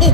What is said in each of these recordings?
Добрий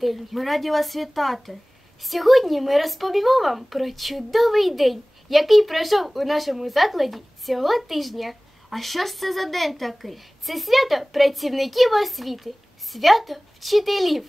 день! Ми раді вас вітати. Сьогодні ми розповімо вам про чудовий день, який пройшов у нашому закладі цього тижня. А що ж це за день такий? Це свято працівників освіти, свято вчителів.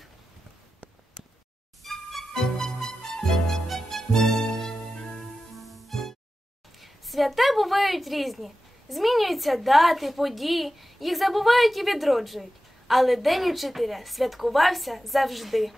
Свята бувають різні. Змінюються дати, події, їх забувають і відроджують. Але День учителя святкувався завжди.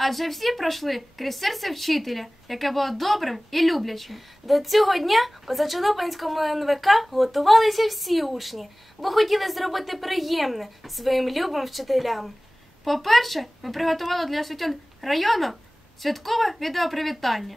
Адже всі пройшли крізь серце вчителя, яке було добрим і люблячим. До цього дня у Козачелопинському НВК готувалися всі учні, бо хотіли зробити приємне своїм любим вчителям. По-перше, ми приготували для освітян району святкове відеопривітання.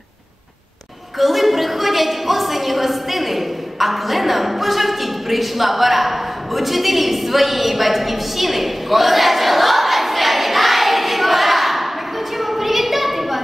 Коли приходять осені гостини, а кленам пожовтіть прийшла пора. Учителів своєї батьківщини козача лопацька вітає дітвора! Ми хочемо привітати вас,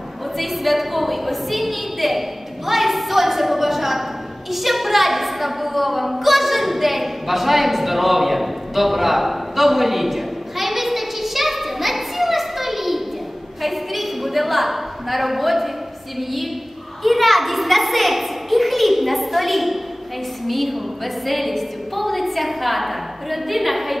У цей святковий осінній день тепла і сонця побажати. І щоб радісно було вам кожен день. Бажаємо здоров'я, добра, довголіття. Хай вистачить щастя на ціле століття. хай скрізь буде лад на роботі, в сім'ї. І радість на серці, і хліб на столі. Хай сміхом, веселістю повниться хата. Родина хай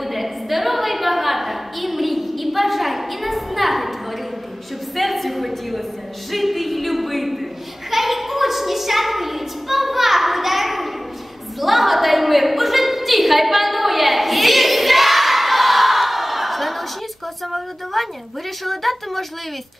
буде здорова й багата. І мрій, і бажань, і наснаги. Щоб серцю хотілося жити й любити. Хай учні шанують, повагу дарують. Злагода й мир у житті хай панує. Члени учнівського самоврядування вирішили дати можливість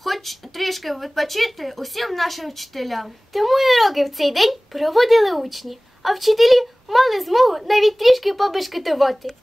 хоч трішки відпочити усім нашим вчителям. Тому і уроки в цей день проводили учні, а вчителі мали змогу навіть трішки побешкетувати.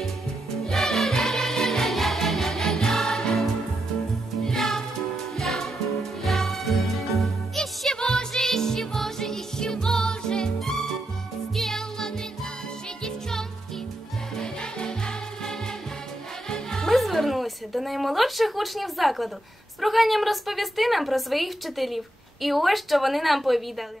Наймолодших учнів закладу з проханням розповісти нам про своїх вчителів. І ось що вони нам повідали.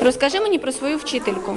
Розкажи мені про свою вчительку.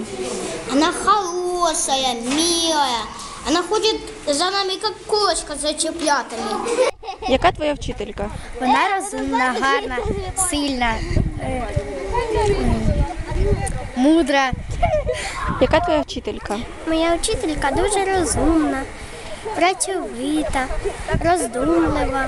Она хорошая, милая. Она ходит за нами, как кошка за цыплятами. Яка твоя вчителька? Вона розумна, гарна, сильна, е, мудра. Яка твоя вчителька? Моя вчителька дуже розумна, працьовита, роздумлива,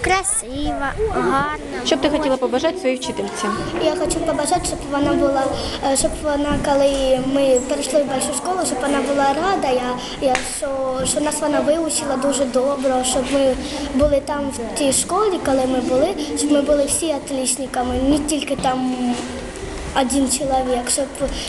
красива, гарна. Що б ти хотіла побажати своїй вчительці? Я хочу побажати, щоб вона була, е, щоб вона, коли ми перейшли в першу школу, щоб вона була рада, я, я, що, що нас вона вивчила дуже добре, щоб ми були там в тій школі, коли ми були, щоб ми були всі отличниками, не тільки там один чоловік, щоб,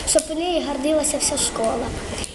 щоб у неї гордилася вся школа.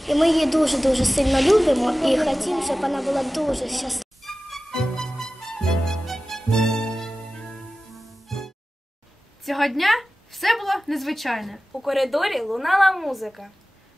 І ми її дуже-дуже сильно любимо і хочемо, щоб вона була дуже щаслива. Цього дня все було незвичайне. У коридорі лунала музика.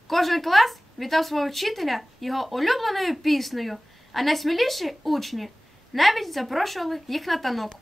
Кожен клас вітав свого вчителя його улюбленою піснею, а найсміліші учні навіть запрошували їх на танок.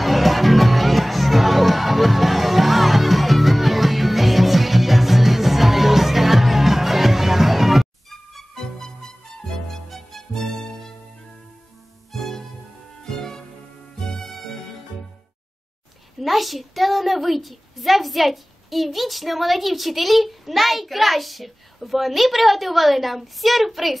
Талановиті, завзяті і вічно молоді вчителі найкращі. Вони приготували нам сюрприз.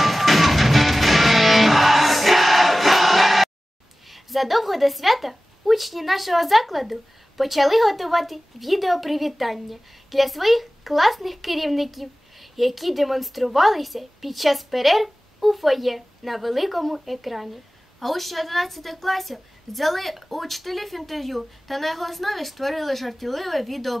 Нашого закладу почали готувати відеопривітання для своїх класних керівників, які демонструвалися під час перерв у фоє на великому екрані. А учні 11 класів взяли у вчителів інтерв'ю та на його основі створили жартівливе відео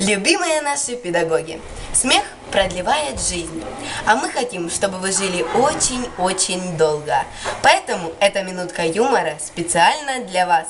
Любимые наши педагоги, смех продлевает жизнь, а мы хотим, чтобы вы жили очень-очень долго. Поэтому эта минутка юмора специально для вас.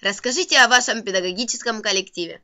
Расскажите о вашем педагогическом коллективе.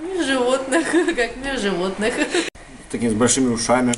Животных, как мир животных. такими с большими ушами.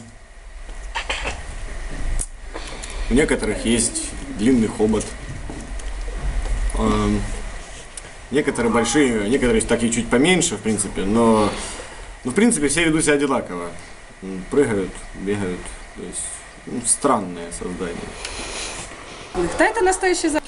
У некоторых есть длинный хобот. Некоторые большие, некоторые такие чуть поменьше, в принципе, но, ну, в принципе, все ведут себя одинаково. Прыгают, бегают. То есть, ну, странное создание. Кто это настоящий за...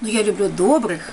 Ну, я люблю добрых,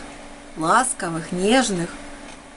ласковых, нежных.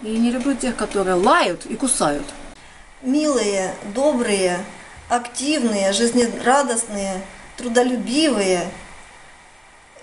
И не люблю тех, которые лают и кусают. Милые, добрые, активные, жизнерадостные, трудолюбивые,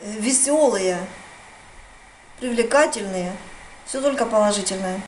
веселые, привлекательные. Все только положительное.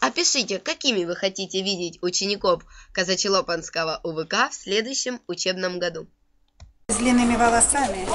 Опишите, какими вы хотите видеть учеников Казачелопанского УВК в следующем учебном году. С длинными волосами,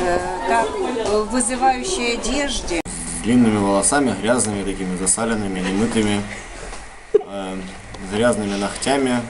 э, как в вызывающей одежде. С длинными волосами, грязными такими, засаленными, немытыми, э, с грязными ногтями,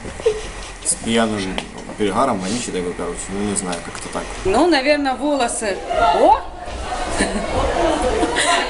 с пьяным перегаром, вонючий такой, короче, ну не знаю, как-то так. Ну, наверное, волосы. О!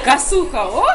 Косуха, о!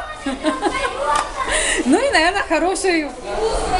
Ну и, наверное, хорошее,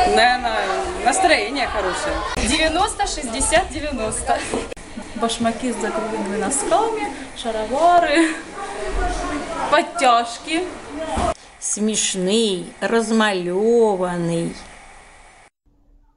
наверное, настроение хорошее. 90, 60, 90. Башмаки с закрытыми носками, шаровары, подтяжки. Смешный, размалеванный.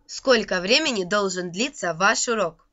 Сколько времени должен длиться ваш урок?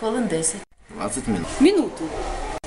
Хвилин 10. 20 минут. Минуту.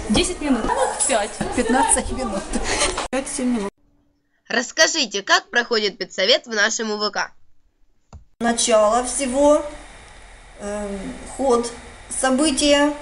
10 минут. 5. 15 минут. 5-7 минут. Расскажите, как проходит педсовет в нашем УВК? Начало всего, э, ход события,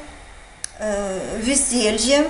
э, веселье,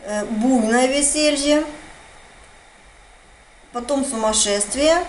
э, буйное веселье, потом сумасшествие,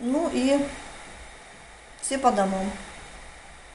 ну и все по домам.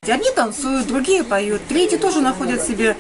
Одни танцуют, другие поют, третьи тоже находят себе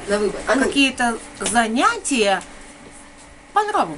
какие-то занятия по нраву.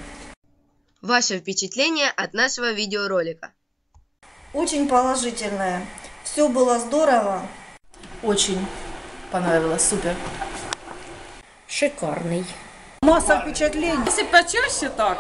Ваше впечатление от нашего видеоролика. Очень положительное. Все было здорово. Очень понравилось, супер. Шикарный. Масса впечатлений. Если бы почаще так,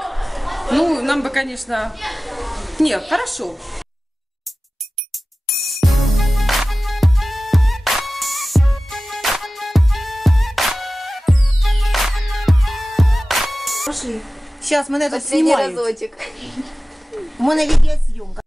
ну, нам бы, конечно... Нет, хорошо. Сейчас мене тут Последний знімають. разочек. У мене відеозйомка.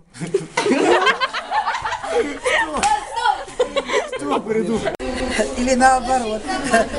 Или наоборот.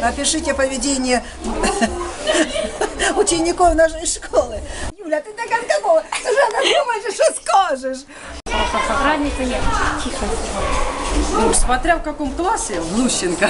Опишите поведение учеников нашей школы. Юля, ты так от какого? Ты же она думаешь, что скажешь? Разницы нет. Тихо. Ну, смотря в каком классе, Лущенко.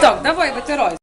Так, давай, вытирай.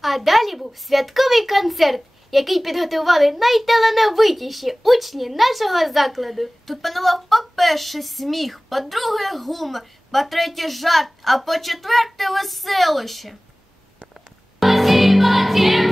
А далі був святковий концерт, який підготували найталановитіші учні нашого закладу. Тут панував по-перше сміх, по-друге гумор, по-третє жарт, а по-четверте веселище. Спасибо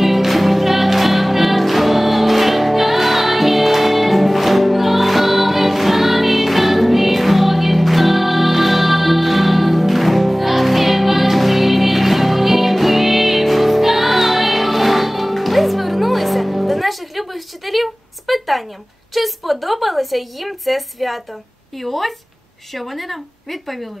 свято. І ось, що вони нам відповіли.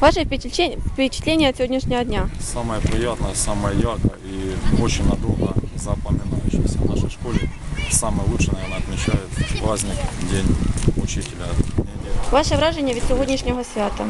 Ваше впечатление, впечатление от сегодняшнего дня? Самое приятное, самое яркое и очень надолго запоминающееся в нашей школе. Самое лучшее, наверное, отмечает праздник, День Учителя. Ваше враження від сьогоднішнього свята?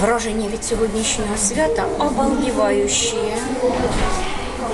Враження від сьогоднішнього свята обалдіваюче.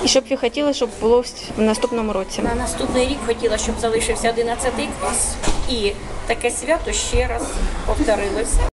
І що б ви хотіли, щоб було в в наступному році? На наступний рік хотіла, щоб залишився 11 клас. І таке свято ще раз повторилося.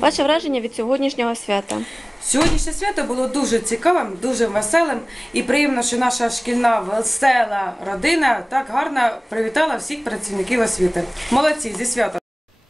Ваше враження від сьогоднішнього свята? Сьогоднішнє свято було дуже цікавим, дуже веселим і приємно, що наша шкільна весела родина так гарно привітала всіх працівників освіти. Молодці зі святом!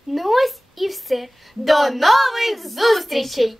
Ну ось і все. До нових зустрічей!